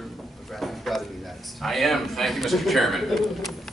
Mr. McGrath, you've got to be next. I am, thank you, Mr. Chairman.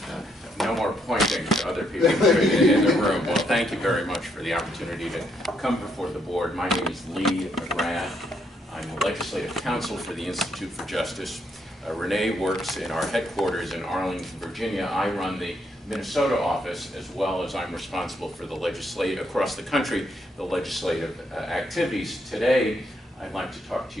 Uh, No more pointing to other people in the room. Well, thank you very much for the opportunity to come before the board. My name is Lee McGrath. I'm a legislative counsel for the Institute for Justice. Uh, Renee works in our headquarters in Arlington, Virginia. I run the Minnesota office, as well as I'm responsible for the legislative, across the country, the legislative uh, activities. Today, I'd like to talk to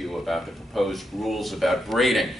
you about the proposed rules about braiding.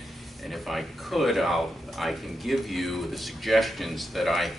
And if I could, I'll, I can give you the suggestions that I,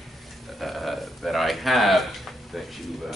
uh, that I have, that you, uh,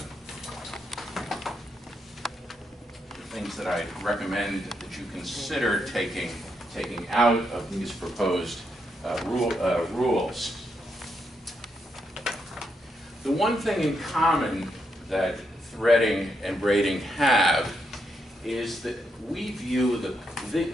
the things that I recommend that you consider taking, taking out of these proposed uh, rule, uh, rules. The one thing in common that threading and braiding have is that we view the, the,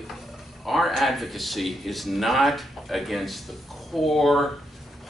our advocacy is not against the core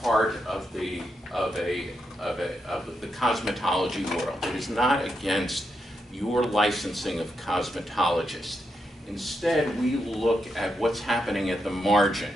part of the, of a, of a, of the cosmetology world. It is not against your licensing of cosmetologists. Instead, we look at what's happening at the margin,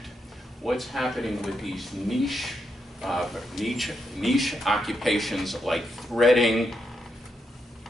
what's happening with these niche, uh, niche, niche occupations like threading,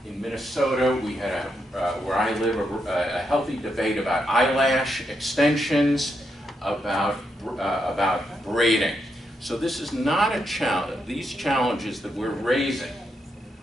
in Minnesota, we had, a, uh, where I live, a, a healthy debate about eyelash extensions, about, uh, about braiding. So this is not a challenge, these challenges that we're raising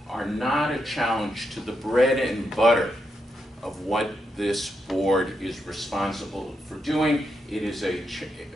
are not a challenge to the bread and butter of what this board is responsible for doing. It is a,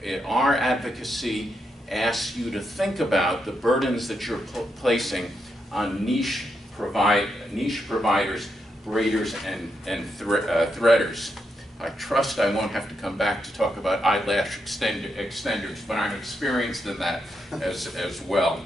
it- our advocacy asks you to think about the burdens that you're pl- placing on niche provide, niche providers, braiders, and, and thre- uh, threaders. I trust I won't have to come back to talk about eyelash extend, extenders, but I'm experienced in that as, as well.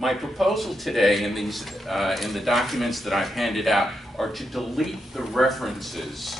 My proposal today in these, uh, in the documents that I've handed out are to delete the references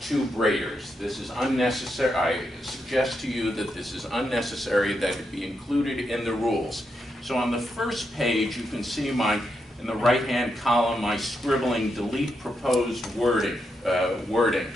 to braiders. This is unnecessary. I suggest to you that this is unnecessary, that it be included in the rules. So on the first page, you can see my, in the right-hand column, my scribbling delete proposed wording, uh, wording.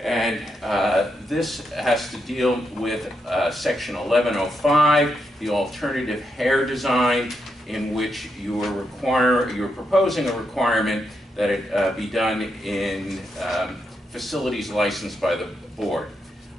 And uh, this has to deal with uh, section 1105, the alternative hair design, in which you are require, you're proposing a requirement that it uh, be done in um, facilities licensed by the board.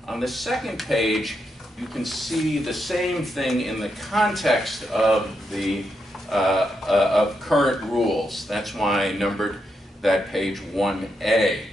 On the second page, you can see the same thing in the context of the of current rules. That's why I numbered that page 1A.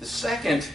The second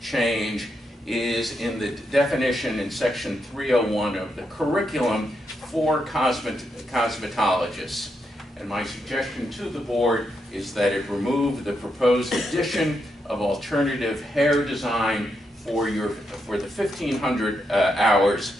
change is in the definition in section 301 of the curriculum for cosmet- cosmetologists. And my suggestion to the board is that it remove the proposed addition of alternative hair design for your, for the 1,500 uh, hours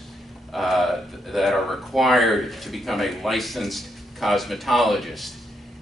uh, that are required to become a licensed cosmetologist.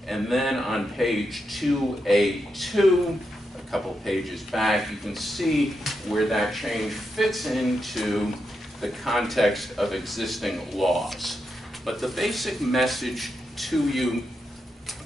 And then on page 2A2, a couple pages back, you can see where that change fits into the context of existing laws. But the basic message to you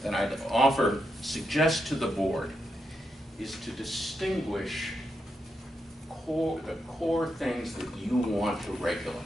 that I'd offer, suggest to the board, is to distinguish core, the core things that you want to regulate.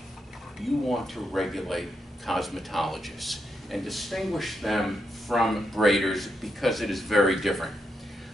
You want to regulate cosmetologists and distinguish them from braiders because it is very different.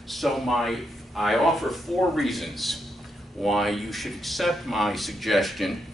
So my, I offer four reasons why you should accept my suggestion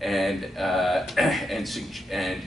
and, uh, and, and,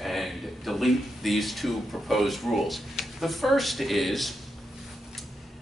and delete these two proposed rules. The first is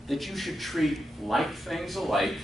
that you should treat like things alike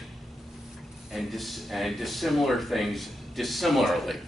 and, dis- and dissimilar things dissimilarly.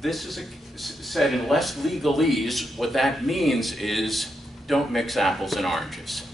This is a, said in less legalese, what that means is don't mix apples and oranges.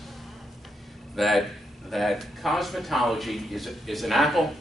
That, that cosmetology is, a- is an apple,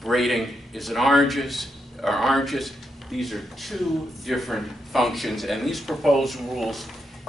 braiding is an oranges, or oranges. These are two different functions, and these proposed rules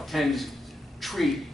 tend to treat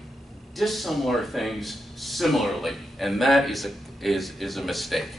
dissimilar things similarly, and that is a, is, is a mistake.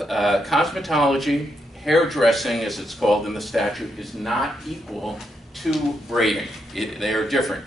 Uh, cosmetology, hairdressing, as it's called in the statute, is not equal to braiding. It, they are different.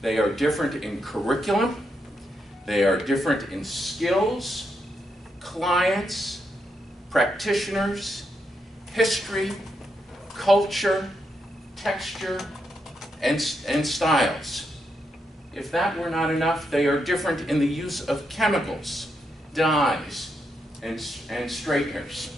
They are different in curriculum, They are different in skills, clients, practitioners, history, culture, texture, and, and styles. If that were not enough, they are different in the use of chemicals, dyes, and, and straighteners.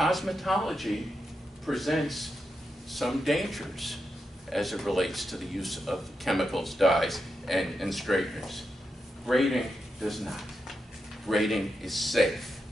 Cosmetology presents some dangers as it relates to the use of chemicals, dyes, and, and straighteners. Braiding does not. Braiding is safe.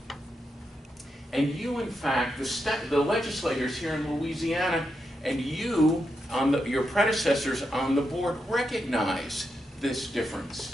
And you, in fact, the, the legislators here in Louisiana, and you, on the, your predecessors on the board, recognize this difference.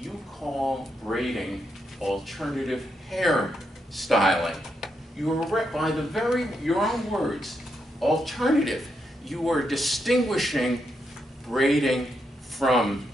You call braiding alternative hair styling. You by the very, your own words, alternative. You are distinguishing braiding from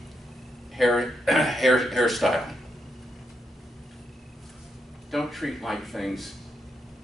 hair, hair, hairstyling. Don't treat like things,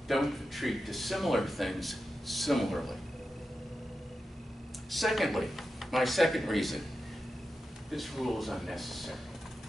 don't treat dissimilar things similarly. Secondly, my second reason, this rule is unnecessary,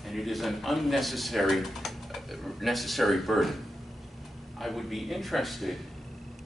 and it is an unnecessary uh, necessary burden. I would be interested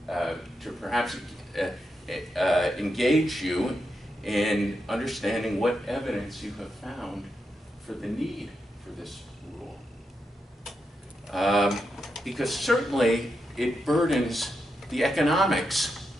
uh, to perhaps uh, uh, engage you in understanding what evidence you have found for the need for this rule. Um, because certainly it burdens the economics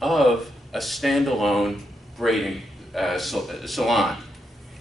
of a standalone braiding uh, salon.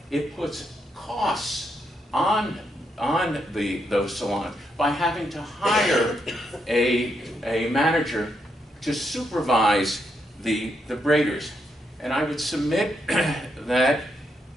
It puts costs on, on the, those salons by having to hire a, a manager to supervise the, the braiders. And I would submit that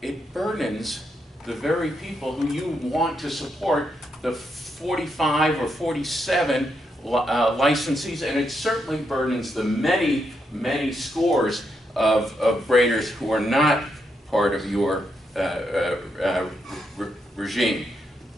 it burdens the very people who you want to support, the 45 or 47 uh, licensees, and it certainly burdens the many, many scores of, of braiders who are not part of your uh, uh, uh re regime,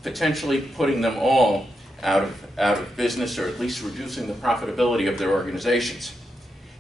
potentially putting them all out of, out of business or at least reducing the profitability of their organizations.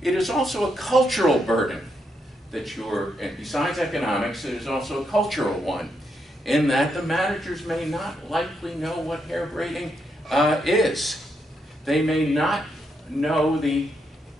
It is also a cultural burden that you're, and besides economics, it is also a cultural one in that the managers may not likely know what hair braiding uh, is. They may not know the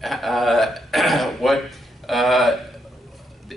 uh, what uh,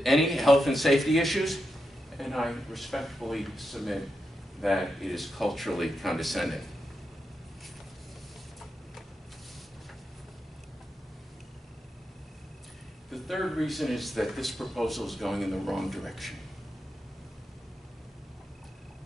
any health and safety issues, and I respectfully submit that it is culturally condescending. The third reason is that this proposal is going in the wrong direction.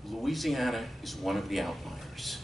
Louisiana is one of the outliers.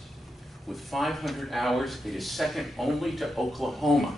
With 500 hours, it is second only to Oklahoma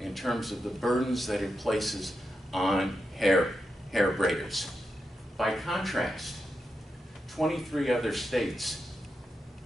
in terms of the burdens that it places on hair, hair braiders. By contrast, 23 other states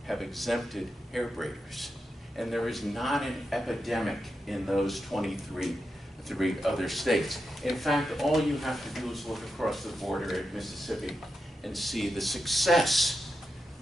have exempted hair braiders, and there is not an epidemic in those 23 three other states. In fact, all you have to do is look across the border at Mississippi and see the success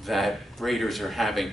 that braiders are having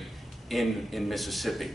in, in Mississippi.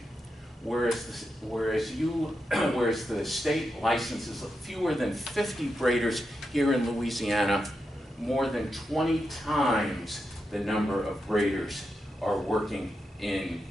Whereas, the, whereas, you, whereas the state licenses fewer than 50 braiders here in Louisiana, more than 20 times the number of braiders are working in,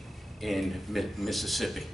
in Mississippi.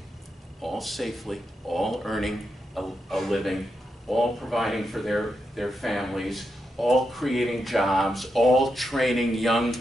All safely, all earning a, a living, all providing for their, their families, all creating jobs, all training young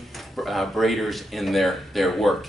uh, braiders in their, their work.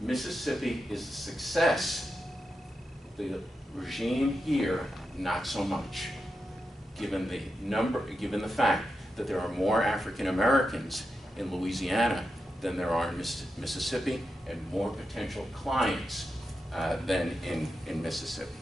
Mississippi is a success. The regime here, not so much, given the number, given the fact that there are more African Americans in Louisiana than there are in Mississippi and more potential clients uh, than in, in Mississippi.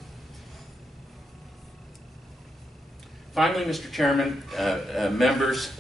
Finally, Mr. Chairman, uh, uh, members,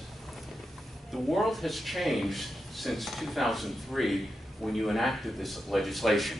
the world has changed since 2003 when you enacted this legislation.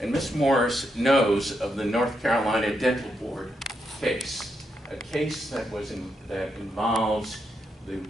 And Ms. Morris knows of the North Carolina Dental Board case, a case that was in, that involves the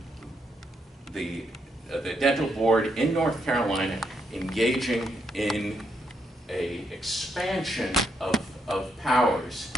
the Uh, the dental board in North Carolina engaging in a expansion of, of powers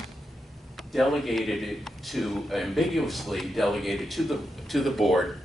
delegated to, ambiguously delegated to the, to the board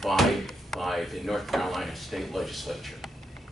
by, by the North Carolina State Legislature.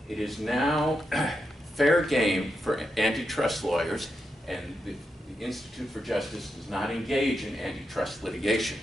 It is now fair game for antitrust lawyers, and the the Institute for Justice does not engage in antitrust litigation.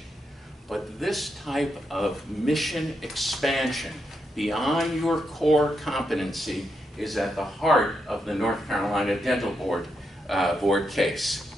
But this type of mission expansion beyond your core competency is at the heart of the North Carolina Dental Board, uh, Board case.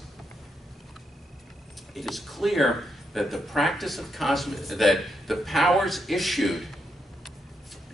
It is clear that the practice of cosmetic, that the powers issued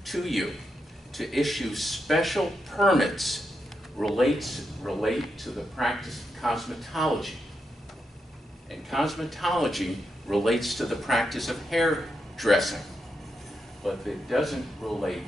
to you to issue special permits relates, relate to the practice of cosmetology. And cosmetology relates to the practice of hairdressing, but it doesn't relate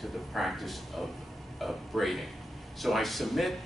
to the practice of, of braiding. So I submit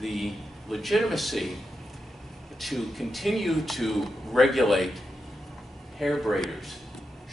the legitimacy to continue to regulate hair braiders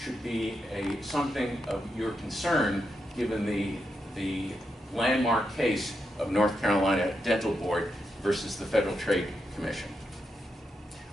should be a, something of your concern, given the, the landmark case of North Carolina Dental Board versus the Federal Trade Commission.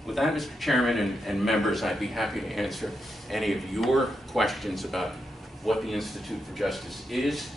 With that, Mr. Chairman and, and members, I'd be happy to answer any of your questions about what the Institute for Justice is,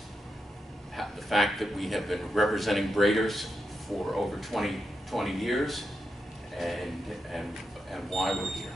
the fact that we have been representing braiders for over 20, 20 years, and, and, and why we're here.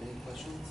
Any questions?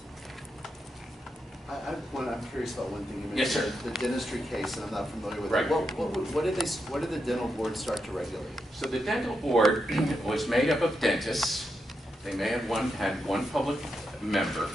I, I, one, I'm curious about one thing you Yes, sir. mentioned. The dentistry case, and I'm not familiar with Right. it. What, what, what did they, what did the dental board start to regulate? So the dental board was made up of dentists. They may have one, had one public member,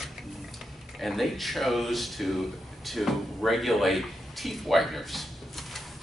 and they chose to, to regulate teeth whiteners.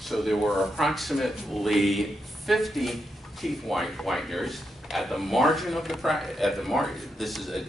So there were approximately 50 teeth whiteners at the margin of the, at the margin, this is, a-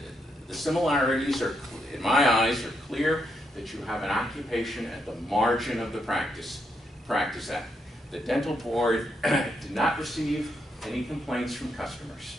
the similarities are, in my eyes, are clear that you have an occupation at the margin of the practice, practice act. The dental board did not receive any complaints from customers.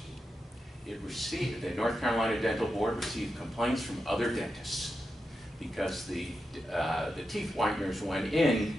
It received, the North Carolina Dental Board received complaints from other dentists because the, uh, the teeth whiteners went in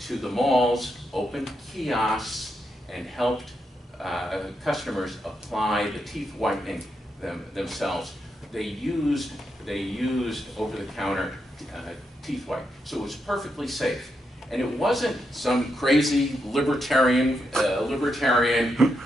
to the malls, opened kiosks, and helped uh, customers apply the teeth whitening them, themselves. They used, they used over-the-counter uh, teeth white, so it was perfectly safe. And it wasn't some crazy libertarian, uh, libertarian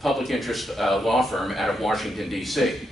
public interest uh, law firm out of Washington DC.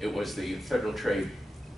It was the Federal Trade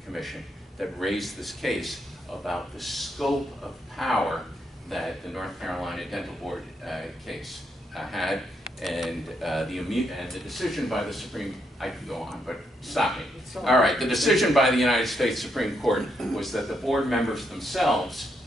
Commission that raised this case about the scope of power that the North Carolina Dental Board uh, case uh, had, and uh, the and the decision by the Supreme, I can go on, but stop me. All right, the decision by the United States Supreme Court was that the board members themselves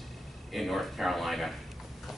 in North Carolina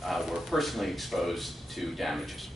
uh, were personally exposed to damages.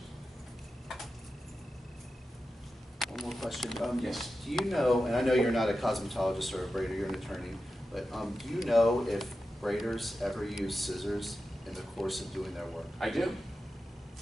One more question. Um, Yes. Do you know, and I know you're not a cosmetologist or a braider, you're an attorney, but, um, do you know if braiders ever use scissors in the course of doing their work? I do.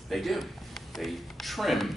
They do. They trim,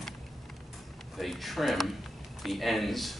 they trim the ends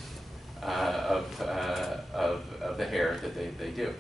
uh, of, uh, of, of the hair that they, they do.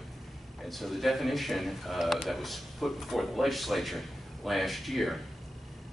And so the definition uh, that was put before the legislature last year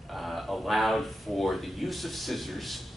uh, allowed for the use of scissors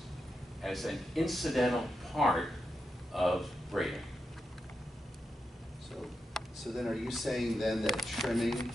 as an incidental part of braiding. So, so then are you saying then that trimming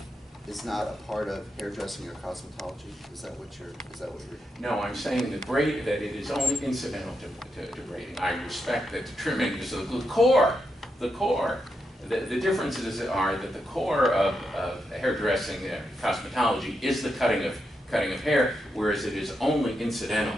is not a part of hairdressing or cosmetology? Is that what you're, is that what you're? No, I'm saying that braid, that it is only incidental to, to, to braiding. I respect that the trimming is the the core, the core. The, the differences are that the core of, of hairdressing, uh, cosmetology, is the cutting of, cutting of hair, whereas it is only incidental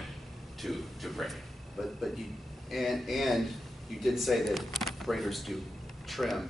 to, to braiding. But, but you, and, and you did say that braiders do trim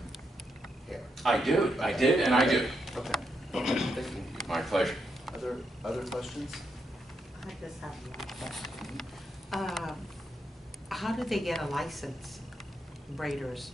hair. I do, I did, and I do. Okay, thank you. My pleasure. Other, other questions? I just have one question. Um, How do they get a license, braiders?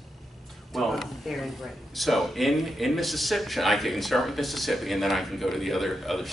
Well, Very great. So in, in Mississippi, I can start with Mississippi, and then I can go to the other, other,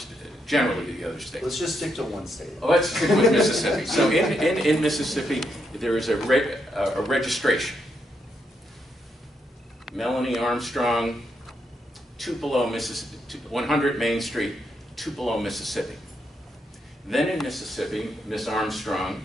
generally to the other states. Let's just stick to one state. Well, Let's stick with Mississippi. So in, in, in Mississippi, there is a reg, a registration. Melanie Armstrong, Tupelo, Mississippi, one hundred Main Street, Tupelo, Mississippi. Then in Mississippi, Miss Armstrong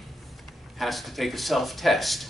has to take a self-test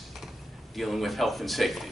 dealing with health and safety.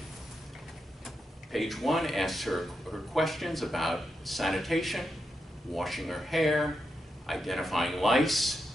Page one asks her, her questions about sanitation, washing her hair, identifying lice.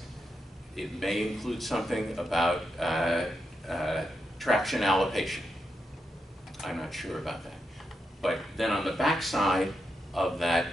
It may include something about uh, uh, traction alopecia. I'm not sure about that. But then on the back side of that,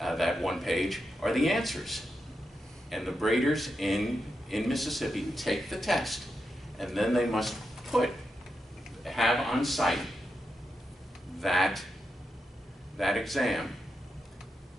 uh, that one page are the answers. And the braiders in, in Mississippi take the test, and then they must put, have on site that, that exam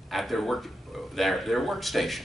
at their work, their, their workstation.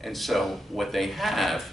And so what they have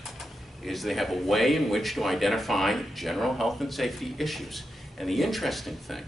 is they have a way in which to identify general health and safety issues. And the interesting thing,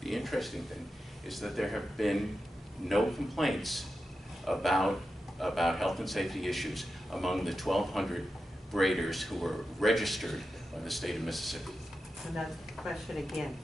the interesting thing is that there have been no complaints about, about health and safety issues among the 1,200 braiders who were registered by the state of Mississippi. Another question again,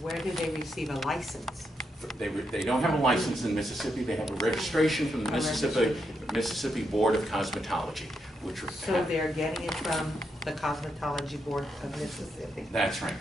where do they receive a license? They, they don't have a license in Mississippi, they have a registration from the Mississippi. Mississippi Board of Cosmetology, which. So they're getting it from the Cosmetology Board of Mississippi? That's right.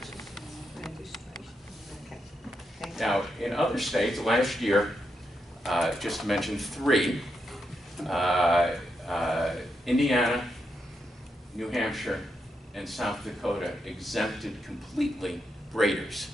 Now, in other states, last year, uh, just to mention three, uh, uh, Indiana, New Hampshire, and South Dakota exempted completely braiders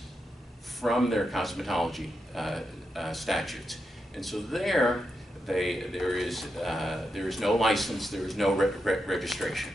from their cosmetology uh, uh, statutes. And so there, they, there is, uh, there is no license, there is no re- re- registration.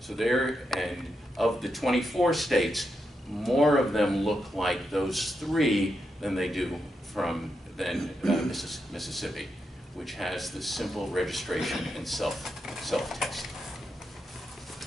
So there, and of the 24 states, more of them look like those three than they do from, than uh, Missis- Mississippi, which has the simple registration and self, self-test.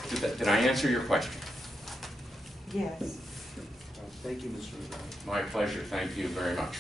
Did that, did I answer your question? Yes, Thank you, Mr. Rivera. My pleasure, thank you very much.